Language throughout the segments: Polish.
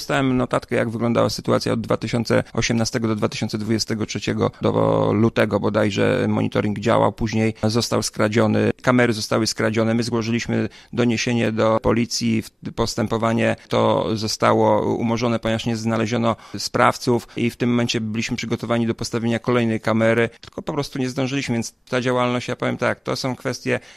Dostałem notatkę, jak wyglądała sytuacja od 2018 do 2023 do lutego bodajże monitoring działał, później został skradziony, kamery zostały skradzione. My złożyliśmy doniesienie do policji, postępowanie to zostało umorzone, ponieważ nie znaleziono sprawców i w tym momencie byliśmy przygotowani do postawienia kolejnej kamery, tylko po prostu nie zdążyliśmy, więc ta działalność, ja powiem tak, to są kwestie,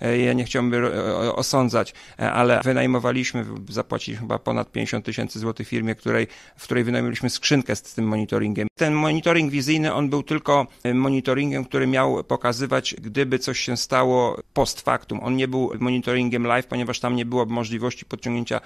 e, ja nie chciałbym e, osądzać, e, ale wynajmowaliśmy, zapłaciliśmy chyba ponad 50 tysięcy złotych firmie, której, w której wynajmowaliśmy skrzynkę z tym monitoringiem. Ten monitoring wizyjny, on był tylko monitoringiem, który miał pokazywać, gdyby coś się stało post factum. On nie był monitoringiem live, ponieważ tam nie było możliwości podciągnięcia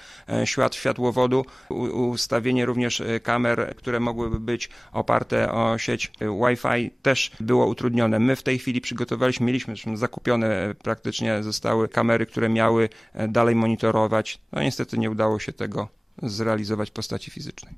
świat, światłowodu, ustawienie również kamer, które mogłyby być oparte o sieć Wi-Fi też było utrudnione. My w tej chwili przygotowaliśmy, mieliśmy zakupione praktycznie zostały kamery, które miały dalej monitorować. No niestety nie udało się tego zrealizować postaci fizycznej.